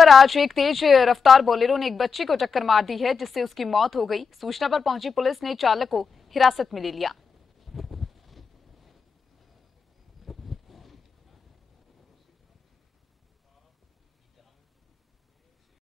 पर आज एक तेज रफ्तार बोलेरो ने एक बच्ची को टक्कर मार दी है, जिससे उसकी मौत हो गई। सूचना पर पहुँची पुलिस ने चालक को हिरासत में ले लिया।